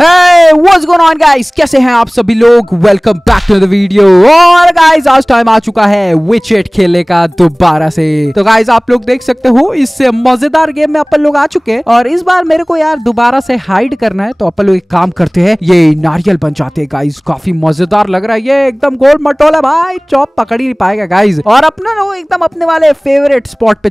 Hey, what's going on guys? कैसे हैं आप सभी लोग? Welcome back to the video और गाइस आज टाइम आ चुका है विचेट खेलने का दोबारा से। तो गाइस आप लोग देख सकते हो इस मज़ेदार गेम में अपन लोग आ चुके हैं। और इस बार मेरे को यार दोबारा से हाइड करना है तो अपन लोग एक काम करते हैं। ये नारियल बन जाते हैं गाइस काफ़ी मज़ेदार लग रहा है। ये एकदम गोल मटोला भाई चौप पकड़ ही नहीं पाएगा गाइज़ और अपना लोग एकदम अपने वाले फेवरेट स्पॉट पे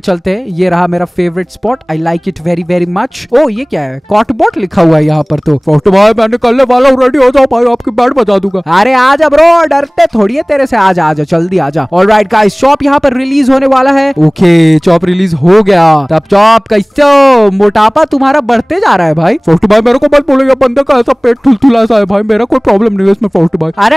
चलते हैं। ये रहा मेरा favourite spot I like it very very much ओ ये क्या है? कॉटबॉट लिखा हुआ है यहाँ पर तो। फ़र्स्ट भाई मैं निकलने वाला हूँ रेडी हो जाओ भाई आपकी बैट बजा दूँगा। अरे आजा ब्रो डरते थोड़ी है तेरे से। आजा आजा जल्दी आजा। और राइट गाइस शॉप यहाँ पर रिलीज़ होने वाला है। ओके चॉप रिलीज़ हो गया। तब चॉप कैसे मोटापा तुम्हारा बढ़ते जा रहा है भाई। फ़र्स्ट भाई मेरे को मत बोलो ये बंदे का ऐसा पेट थुलथुला सा है भाई। मेरा कोई प्रॉब्लम नहीं है इसमें फ़र्स्ट भाई। अरे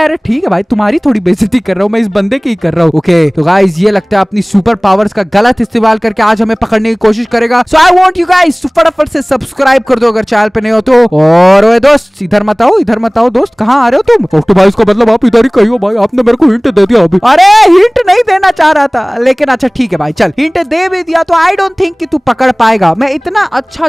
अरे ठीक है भाई तुम्हारी थोड़ी बेजती कर रहा हूँ मैं इस बंदे की कर रहा हूँ। ओके तो गाइस ये लगता है अपनी सुपर पावर्स का गलत इस्तेमाल करके आज हमें पकड़ने की कोशिश करेगा। So I want you guys फटाफट से सब्सक्राइब कर दो अगर चैनल पे नहीं हो तो। और ओए दोस्त इधर मत आओ इधर मत आओ दोस्त कहाँ आ रहे हो तुम? फ़र्स्ट भाई इसका मतलब आप इधर ही कही हो भाई आपने मेरे को हिंट दे दिया अभी। अरे हिंट नहीं देना चाह रहा था लेकिन अच्छा ठीक है भाई चल हिंट दे भी दिया तो आई डोंट थिंक कि तू पकड़ पाएगा। मैं इतना अच्छा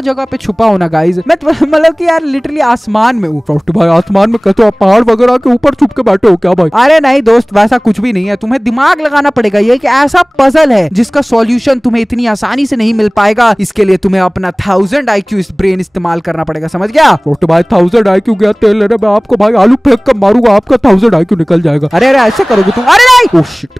जगह पे छुपा हूँ ना गाइज़ मैं तो- मतलब कि यार लिटरली आसमान में हूँ। भाई आसमान में कहते हो आप पहाड़ वगैरह के ऊपर छुप के बैठे हो क्या भाई? अरे नहीं दोस्त वैसा कुछ भी नहीं है तुम्हें दिमाग लगाना पड़ेगा ये एक ऐसा पजल है जिसका सॉल्यूशन तुम्हें इतनी आसानी से नहीं मिल पाएगा। इसके लिए तुम्हें अपना थाउज़ेंड आईक्यू इस ब्रेन इस्तेमाल करना पड़ेगा समझ गया? भाई थाउज़ेंड आई क्यू गया तेल लेने में आपको भाई आलू फेंक कर मारूँगा, आपका थाउज़ेंड आई क्यू निकल जाएगा। अरे अरे, ऐसे करोगे तुम? अरे नहीं ओह शिट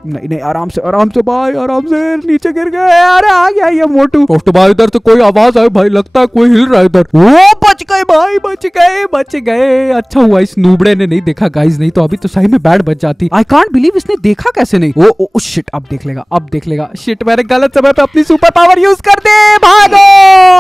नहीं नहीं आराम से आराम से भाई आराम से नीचे गिर गए। अरे आ गया ये मोटू। फ़र्स्ट भाई इधर से कोई आवाज़ आई भाई लगता है कोई हिल रहा है इधर। वो बच गए भाई बच गए बच गए। अच्छा हुआ इस नूबड़े ने नहीं देखा गाइस नहीं तो अभी तो सही में बैट बच जाती। आई कांट बिलीव इसने देखा कैसे नहीं। ओ ओ शिट अब देख लेगा अब देख लेगा। शिट मैंने गलत समय पे अपनी सुपर पावर यूज़ कर दे भागो!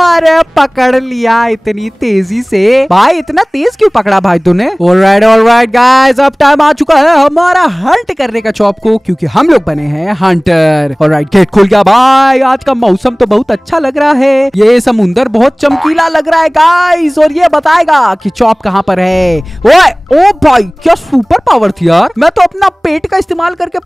अरे पकड़ लिया इतनी तेज़ी से। भाई इतना तेज क्यों पकड़ा भाई तूने? ऑलराइट ऑलराइट गाइस अब टाइम आ चुका है हमारा हंट करने का चॉप को क्योंकि हम लोग बने हैं हंटर ऑलराइट गेट खुल गया। भाई आज का मौसम तो बहुत अच्छा लग रहा है। ये समुंदर बहुत चमकीला लग रहा है गाइस और ये बताएगा कि चॉप कहाँ पर है? ओए, ओ भाई, क्या सुपर पावर थी यार। मैं तो अपना पेट का इस्तेमाल करके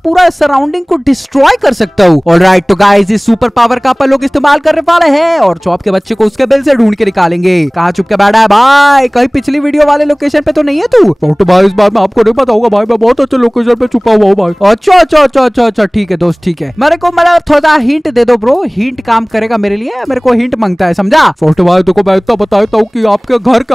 पूरा सराउंडिंग को डिस्ट्रॉय कर सकता हूँ। और राइट तो गाइस इस सुपर पावर का अपन लोग इस्तेमाल करने वाले हैं। और चॉप के बच्चे को उसके बिल से ढूंढ के निकालेंगे। कहा चुप के बैठा है? भाई कहीं पिछली वीडियो वाले लोकेशन पे तो नहीं है तू? फ़र्स्ट भाई इस बार में आपको नहीं पता होगा। भाई मैं बहुत अच्छे लोकेशन पे छुपा हुआ हूँ भाई अच्छा अच्छा अच्छा अच्छा अच्छा ठीक है दोस्त ठीक है। मेरे को मतलब थोड़ा हिंट दे दो ब्रो हिंट काम करेगा मेरे लिए मेरे को हिंट माँगता है समझा? फ़र्स्ट भाई देखो मैं इतना बता देता हूँ कि आपके घर के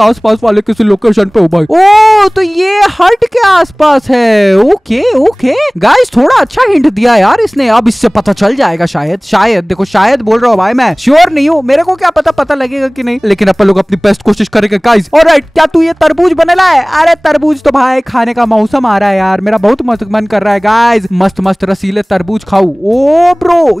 आसपास वाले किसी लोकेशन पे हो भाई। ओ तो ये हट के आसपास है। ओके ओके गाइस थोड़ा अच्छा हिंट दिया यार इसने। अब इससे पता चल जाएगा शायद शायद। देखो शायद बोल रहा हूँ भाई मैं। श्योर नहीं हूँ। मेरे को क्या पता पता लगेगा कि नहीं। लेकिन अपन लोग अपनी बेस्ट कोशिश करेंगे गाइस और राइट क्या तू ये तरबूज बनेला है? अरे तरबूज तो भाई खाने का मौसम आ रहा है यार। मेरा बहुत मन कर रहा है गाइस मस्त मस्त रसीले तरबूज खाऊ। ओ ब्रो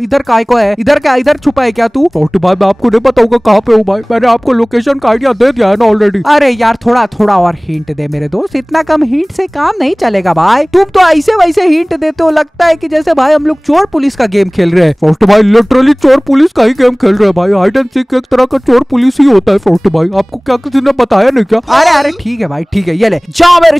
इधर काय को है? इधर क्या, इधर छुपा है क्या तू? फ़र्स्ट भाई मैं आपको नहीं बताऊँगा कहाँ पे हूँ भाई। मैंने आपको लोकेशन का आइडिया दे दिया है ना ऑलरेडी अरे यार, थोड़ा थोड़ा और हिंट दे मेरे दोस्त। इतना कम हिंट से काम नहीं चलेगा भाई। तुम तो ऐसे वैसे हिंट देते हो। लगता है कि जैसे भाई हम लोग चोर पुलिस का गेम खेल रहे हैं। फ़र्स्ट भाई लिटरली चोर पुलिस का ही गेम खेल रहे हैं भाई। हाइड एंड सीक एक तरह का चोर पुलिस ही होता है। फ़र्स्ट भाई आपको क्या किसी ने बताया नहीं क्या? अरे अरे, ठीक है भाई, ठीक है। ये ले जा मेरे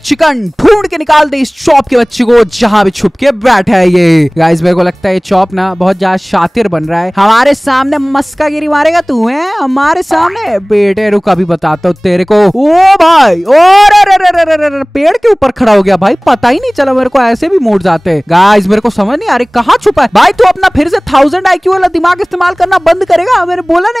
चिकन ढूंढ के निकाल दे इस शॉप के बच्चे को, जहाँ भी छुप के बैठा है ये। गाइस मेरे को लगता है ये चौप ना बहुत ज़्यादा शातिर बन रहा है। हमारे सामने मस्का गिरी मारेगा तू, है? हमारे सामने। बेटे, रुक, अभी बताता हूँ तेरे को। ओ भाई और अरे अरे अरे अरे पेड़ के ऊपर खड़ा हो गया भाई। पता ही नहीं चला मेरे को ऐसे भी मोड़ जाते हैं। गाइस मेरे को समझ नहीं आ रही कहाँ छुपा है। भाई, तू अपना फिर से थाउज़ेंड आईक्यू वाला दिमाग इस्तेमाल करना बंद करेगा। मैंने बोला ना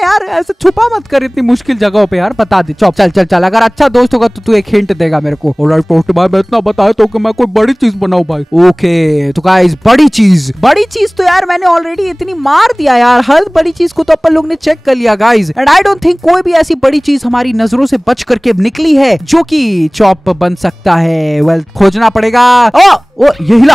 यार, ऐसे छुपा मत कर इतनी मुश्किल जगहों पे यार, बता दे। चौप, चल चल चल। अगर अच्छा दोस्त होगा तो तू एक हिंट देगा मेरे को। भाई, मैं इतना बताया तो मैं कोई बड़ी चीज़ बनाऊँ भाई। ओके तो गाइस बड़ी चीज़। बड़ी चीज़ तो यार मैंने ऑलरेडी इतनी मार दिया यार। हर बड़ी चीज़ को तो अपन लोग ने चेक कर लिया guys and I don't think कोई भी ऐसी बड़ी चीज़ हमारी नज़रों से बच करके निकली है, जो की चॉप बन सकता है। वेल खोजना पड़ेगा। ओ ओ ये हिला।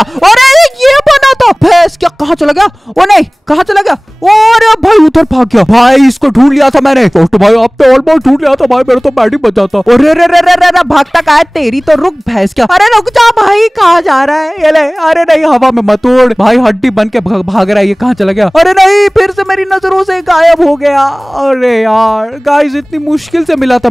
अरे ये बना था। भैंस क्या कहाँ चला गया? ओ नहीं कहाँ चला गया? अरे भाई उधर भाग गया। भाई इसको ढूंढ लिया था मैंने। फ़र्स्ट भाई आप तो ऑलमोस्ट ढूंढ लिया था भाई मेरा तो बैट ही बचा था। अरे रे रे रे रे रे भागता का है तेरी तो रुक भैंस क्या? अरे रुक जा भाई कहाँ जा रहा है? ये ले अरे नहीं हवा में मत उड़। भाई हड्डी बन के भाग, रहा है ये कहाँ चला गया? अरे नहीं फिर से मेरी नज़रों से गायब हो गया। अरे यार गाइस इतनी मुश्किल से मिला था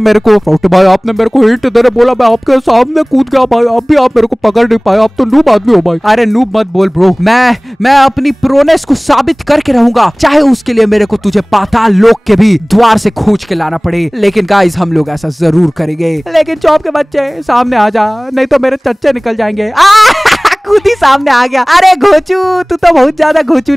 मेरे को। भाई आपने मेरे को हिंट दे बोला मैं आपके सामने कूद गया भाई। अब भी आप मेरे को पकड़ नहीं पाए। आप तो नूब आदमी हो भाई। अरे नूब मत बोल ब्रो मैं मैं अपनी प्रोनेस को साबित करके रहूँगा। चाहे उसके लिए मेरे को तुझे पाताल लोक के भी द्वार से खोज के लाना पड़े। लेकिन गाइस हम लोग ऐसा ज़रूर करेंगे। लेकिन चौप के बच्चे, सामने आ जा। नहीं तो मेरे चच्चे निकल जाएँगे! खुद ही सामने आ गया। अरे घोचू तू तो बहुत ज़्यादा घोचू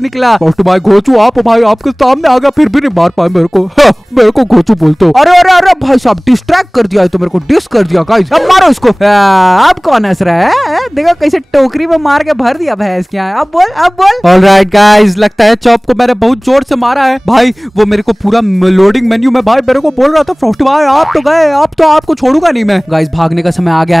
निकला। भाई घोचू आप भाई आपके सामने आ गया फिर भी नहीं मार पाए मेरे को। हाँ, मेरे को घोचू बोलते हो। अरे अरे अरे भाई साहब डिस्ट्रैक्ट कर दिया है तो मेरे को डिस कर दिया गाइस अब मारो इसको। अब कौन हंस रहा है देखो कैसे टोकरी में मार के भर दिया भैंस क्या अब बोल अब बोल। ऑलराइट गाइस लगता है चॉप को मैंने बहुत ज़ोर से मारा है। भाई वो मेरे को पूरा लोडिंग मेन्यू में भाई मेरे को बोल रहा था फ्रॉस्ट भाई आप तो गए आप तो आपको छोड़ूँगा नहीं मैं। गाइस भागने का समय आ गया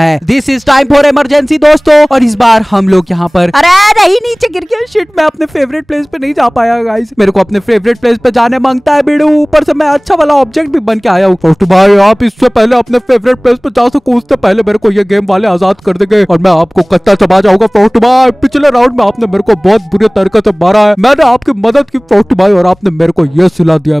है। This is time for emergency दोस्तों। और इस बार हम लोग यहाँ पर। अरे नहीं नीचे गिर गया। शिट मैं अपने फेवरेट प्लेस पे नहीं जा पाया गाइस मेरे को अपने फेवरेट प्लेस पे जाने माँगता है बीड़ू। ऊपर से मैं अच्छा वाला ऑब्जेक्ट भी बन के आया हूँ। फ़र्स्ट भाई आप इससे पहले अपने फेवरेट प्लेस पे जा सको उससे पहले मेरे को ये गेम वाले आज़ाद कर देंगे। और मैं आपको कच्चा चबा जाऊँगा फ़र्स्ट भाई पिछले राउंड में आपने मेरे को बहुत बुरे तरीके से मारा है। मैंने आपकी मदद की फ़र्स्ट भाई और आपने मेरे को ये सिला दिया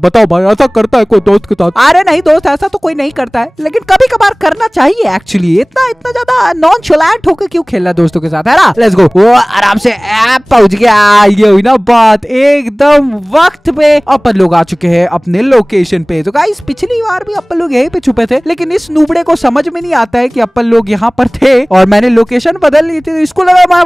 बताओ भाई ऐसा करता है कोई दोस्त के साथ? अरे नहीं दोस्त ऐसा तो कोई नहीं करता है। लेकिन कभी कभार करना चाहिए एक्चुअली इतना इतना ज़्यादा नॉन होकर क्यों खेलना दोस्तों के साथ? है लेट्स गो वो आराम से ऐप पहुँच गया। ये हुई ना बात एकदम वक्त पे। अपन लोग आ चुके हैं अपने लोकेशन पे। तो गाइस पिछली बार भी अपन लोग यहीं पे छुपे थे, लेकिन इस नुबड़े को समझ में नहीं आता है कि अपन लोग यहाँ पर थे और मैंने लोकेशन बदल ली थी तो इसको लगा मैं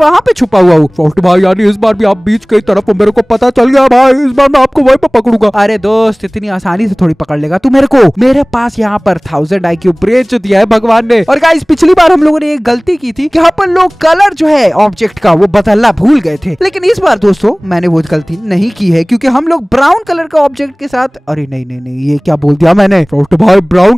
वहाँ पे छुपा हुआ हूँ। भाई यानी इस बार भी आप बीच की तरफ़ मेरे को पता चल गया भाई। इस बार मैं आपको वहीं पे पकड़ूँगा। अरे दोस्त, इतनी आसानी से थोड़ी पकड़ लेगा तू मेरे को। मेरे पास यहाँ पर थाउज़ेंड आई क्यू ब्रेच दिया है भगवान ने। और गाइस पिछली बार हम लोगों ने एक गलती की थी कि अपन लोग कलर जो है ऑब्जेक्ट का वो बदलना भूल गए थे। लेकिन इस बार दोस्तों मैंने वो गलती नहीं की है क्योंकि हम लोग ब्राउन कलर का ऑब्जेक्ट के साथ अरे नहीं नहीं नहीं ये क्या बोल दिया मैंने? फ़र्स्ट भाई ब्राउन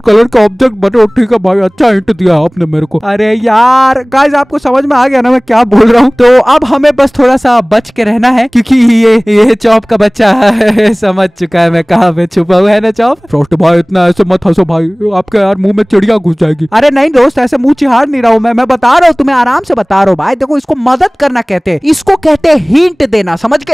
कलर का ऑब्जेक्ट बनो ठीक है भाई अच्छा हिंट दिया आपने मेरे को। अरे यार गाइस आपको समझ में आ गया ना मैं क्या बोल रहा हूँ? तो अब हमें बस थोड़ा सा बच के रहना है क्योंकि ये ये चौप का बच्चा है समझ चुका है मैं कहा पे छुपा हुआ है ना चौप फ़र्स्ट भाई इतना ऐसे मत हंसो भाई आपके यार मुँह में चिड़िया घुस जाएगी। अरे नहीं दोस्त ऐसे मुँह चिहाड़ नहीं रहा हूँ मैं मैं बता रहा हूँ तुम्हें आराम से बता रहा हूँ। भाई देखो इसको मदद करना कहते हैं। इसको कहते हैं हिंट देना। समझ के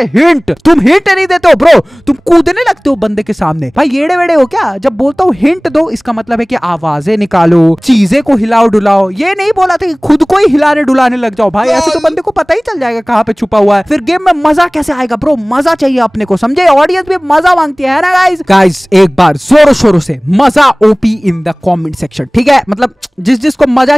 हिंट तुम हिंट नहीं देते हो ब्रो तुम कूदने लगते हो बंदे के सामने। भाई येड़े वेड़े हो क्या? जब बोलता हूँ हिंट दो इसका मतलब है कि आवाज़ें निकालो चीज़ें को हिलाओ डुलाओ। ये नहीं बोला था कि खुद को ही हिलाने डुलाने लग जाओ। भाई ऐसे तो बंदे को पता ही चल जाएगा कहाँ पे छुपा हुआ है। फिर गेम में मज़ा कैसे आएगा ब्रो मज़ा चाहिए अपने को समझे? ऑडियंस भी मज़ा मांगती है ना गाइस गाइस एक बार जोरों शोरों से मज़ा OP in the comment section ठीक है? मतलब जिस जिसको मज़ा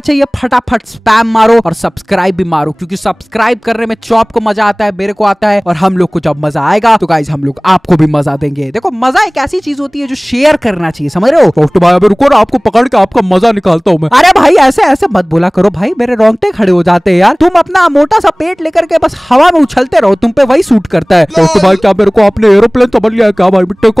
चाहिए फटाफट स्पैम मारो और सब्सक्राइब भी मारो। क्योंकि सब्सक्राइब करने में चौप को मज़ा आता है मेरे को आता है और हम लोग को जब मज़ा आएगा तो गाइज़ हम लोग आपको भी मज़ा देंगे। देखो मज़ा एक ऐसी चीज़ होती है जो शेयर करना चाहिए समझ रहे हो? फ़र्स्ट भाई अभी रुको ना आपको पकड़ के आपका मज़ा निकालता हूँ मैं। अरे भाई ऐसे ऐसे मत बोला करो भाई मेरे रोंगटे खड़े हो जाते हैं यार। तुम अपना मोटा सा पेट लेकर के बस हवा में उछलते रहो तुम पे वही सूट करता है। फ़र्स्ट भाई क्या मेरे को आपने एरोप्लेन समझ लिया क्या भाई? मैं टेक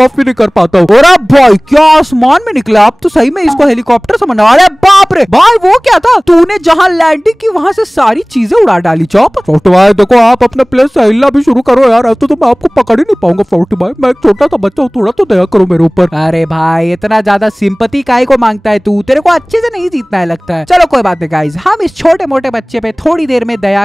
ऑफ़ भी नहीं कर पाता हूँ। और भाई क्या आसमान में निकला? अब तो सही में इसको हेलीकॉप्टर समझना अरे बाप रे! भाई वो क्या था? तूने जहाँ लैंडिंग की वहाँ से सारी चीज़ें उड़ा डाली चौप। फ़र्स्ट भाई देखो आप अपने प्लेस से हिलना भी शुरू करो यार। ऐसे तो मैं आपको पकड़ ही नहीं पाऊँगा फ़र्स्ट भाई मैं एक छोटा सा बच्चा हूँ थोड़ा तो दया करो मेरे ऊपर। अरे भाई इतना ज़्यादा सिंपति काय को माँगता है तू? तेरे को अच्छे से नहीं जीतना है लगता है। चलो कोई बात नहीं गाइज़ हम इस छोटे मोटे बच्चे पे थोड़ी देर में दया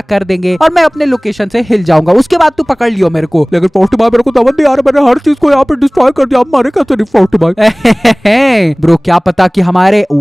कर देंगे और मैं अपने लोकेशन से हिल जाऊँगा। उसके बाद तू पकड़ लियो मेरे को। लेकिन फ़र्स्ट भाई मेरे को समझ नहीं आ रहा। मैंने हर चीज़ को यहाँ पे डिस्ट्रॉय कर दिया। मारे कैसे नहीं फ़र्स्ट भाई ब्रो क्या पता कि हमारे ओ,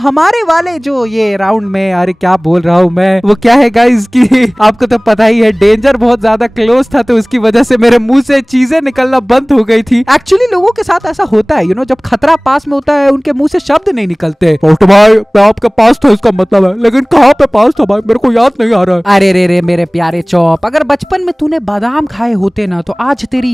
हमारे वाले जो ये राउंड में अरे क्या बोल रहा हूँ मैं? वो क्या है गाइज़ की आपको तो पता ही है डेंजर बहुत ज़्यादा क्लोज था तो उसकी वजह से मेरे मुँह से चीज़ें निकलना बंद हो गई थी। एक्चुअली लोगों के साथ ऐसा होता है यू नो जब खतरा पास में होता है, उनके मुँह से शब्द नहीं निकलते। फ़र्स्ट भाई, मैं आपके पास था, इसका मतलब है। लेकिन कहाँ पे पास था भाई? मेरे को याद नहीं आ रहा है। अरे रे रे, मेरे प्यारे चौप, अगर बचपन में तूने बादाम खाए होते ना तो आज तेरी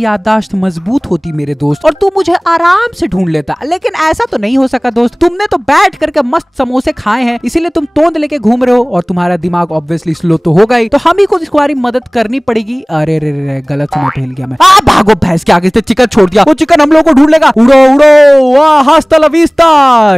याददाश्त मज़बूत होती मेरे दोस्त, और तू मुझे आराम से ढूंढ लेता। लेकिन ऐसा तो नहीं हो सका दोस्त, तुमने तो बैठ करके मस्त समोसे खाए हैं, इसीलिए तुम तोंद लेके घूम रहे हो, और तुम्हारा दिमाग ऑब्वियसली स्लो तो होगा ही। तो हम ही को इस बारी मदद करनी पड़ेगी। अरे रे रे गलत समय फैल गया मैं। आ भागो भैंस के आगे से चिकन छोड़ दिया। वो चिकन हम लोग को ढूंढ लेगा। उड़ो उड़ो वाह हस्ता लविस्ता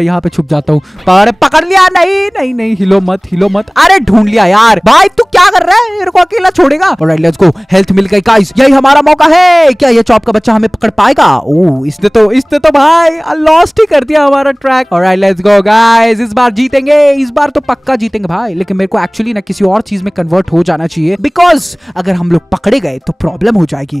यहाँ पे छुप जाता हूँ। अरे पकड़ लिया नहीं नहीं नहीं हिलो मत हिलो मत। अरे ढूंढ लिया यार। भाई तू क्या कर रहा है? मेरे को अकेला छोड़ेगा। ऑलराइट लेट्स गो हेल्थ मिल गई गाइस यही हमारा मौका है। क्या ये चॉप का बच्चा हमें पकड़ पाएगा? ओ इसने तो इसने तो भाई लॉस्ट ही कर दिया हमारा track alright let's go guys इस बार जीतेंगे। इस बार तो पक्का जीतेंगे भाई। लेकिन मेरे को एक्चुअली ना किसी और चीज़ में कन्वर्ट हो जाना चाहिए। बिकॉज़ अगर हम लोग पकड़े गए तो प्रॉब्लम हो जाएगी।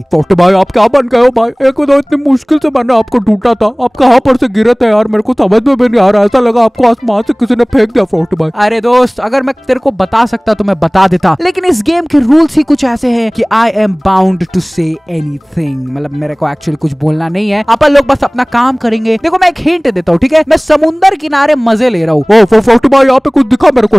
छोटे भाई आप क्या बन गए हो भाई? एक तो इतनी मुश्किल से मैंने आपको ढूंढा था। आप कहाँ पर से गिरे थे यार? मेरे को समझ में भी नहीं आ रहा। ऐसा लगा आपको आसमान से किसी ने फेंक दिया छोटे भाई। अरे दोस्त अगर मैं तेरे को बता सकता तो मैं बता देता। लेकिन इस गेम के रूल्स ही कुछ ऐसे हैं कि I am bound to say anything मतलब मेरे को एक्चुअली कुछ बोलना नहीं है। अपन लोग बस अपना काम करेंगे। देखो मैं एक हिंट देता हूँ ठीक है? मैं समुंदर किनारे मज़े ले रहा हूँ। ओ भाई यहाँ पे कुछ दिखा मेरे को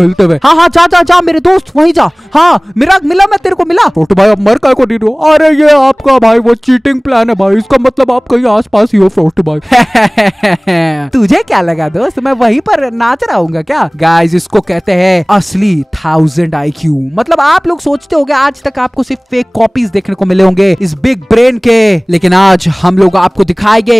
हिलते हुए। हाँ हाँ जा जा जा जा मेरे दोस्त वहीं जा। हाँ मेरा मिला मैं तेरे को मिला। छोटे भाई अब मर का को रहो अरे ये आपका भाई वो चीटिंग प्लान है भाई। इसका मतलब आप कहीं आस पास ही हो छोटे भाई। तुझे क्या लगा दोस्त? मैं वहीं पर नाच रहा हूँ क्या? गाइस इसको कहते हैं असली थाउज़ेंड आई मतलब आप लोग सोचते होंगे आज तक आपको सिर्फ़ फेक कॉपीज देखने को मिले होंगे इस बिग ब्रेन के। लेकिन आज हम लोग आपको दिखाएँगे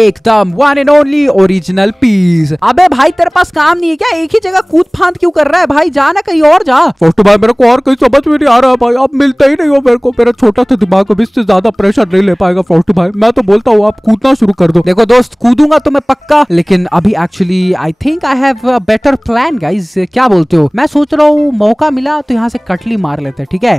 एकदम one and only original piece अबे भाई तेरे पास काम नहीं है क्या? एक ही जगह कूद फांद क्यों कर रहा है? भाई जाना कहीं और जा। छोटे भाई मेरे को और कहीं समझ में नहीं आ रहा है भाई। आप मिलते ही नहीं हो मेरे को। मेरा छोटा सा दिमाग अब इससे ज़्यादा प्रेशर नहीं ले पाएगा छोटे भाई। मैं तो बोलता हूँ आप कूदना शुरू कर दो। देखो दोस्त कूदूँगा तो मैं पक्का लेकिन अभी actually I think I have better plan guys क्या बोलते हो? मैं सोच रहा हूँ मौका मिला तो यहाँ से कटली मार लेते हैं ठीक है?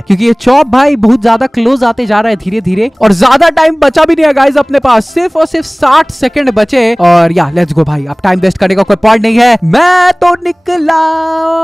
क्योंकि ये चौप भाई बहुत ज़्यादा क्लोज आते जा रहा है धीरे धीरे और ज़्यादा टाइम बचा भी नहीं है गाइस अपने पास। सिर्फ़ और सिर्फ़ साठ सेकंड बचे। और या लेट्स गो भाई। अब टाइम वेस्ट करने का कोई पॉइंट नहीं है। मैं तो निकला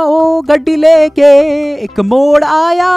ओ गड्डी लेके। एक मोड़ आया।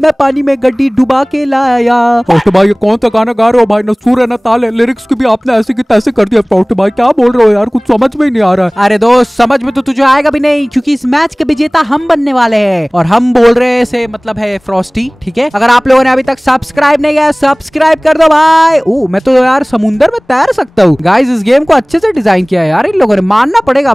मैं पानी में गड्डी डुबा के लाया। छोटे भाई ये कौन सा गाना गा रहे हो भाई? न सुर है न ताल है। लिरिक्स की भी आपने ऐसे की तैसे कर दिया। छोटे भाई क्या बोल रहे हो यार? कुछ समझ में ही नहीं आ रहा है। अरे दोस्त समझ में तो तुझे आएगा भी नहीं क्योंकि इस मैच के विजेता हम बनने वाले हैं। और हम बोल रहे हैं से मतलब है फ्रॉस्टी ठीक है? अगर आप लोगों ने अभी तक सब्सक्राइब नहीं किया सब्सक्राइब कर दो भाई। ओ मैं तो यार समुंदर में तैर सकता हूँ। गाइज़ इस गेम को अच्छे से डिज़ाइन किया है यार इन लोगों ने। मानना पड़ेगा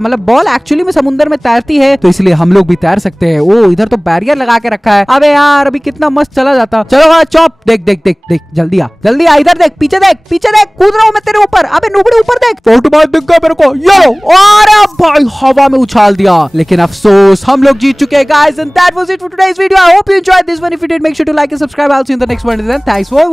मतलब बॉल एक्चुअली में समुंदर में तैरती है तो इसलिए हम लोग भी तैर सकते हैं। ओ इधर तो बैरियर लगा के रखा है। अबे यार अभी कितना मस्त चला जाता। चलो भाई चौप। देख देख देख देख जल्दी आ। जल्दी आ इधर देख पीछे देख पीछे देख कूद रहा हूँ मैं तेरे ऊपर। अबे नुबड़े ऊपर देख। छोटे भाई दिख गया मेरे को। यो! अरे भाई हवा में उछाल दिया। लेकिन अफसोस हम लोग जीत चुके हैं guys and that was it for today's video I hope you enjoyed this one if you did make sure to like and subscribe I will see in the next one thanks for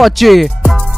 watching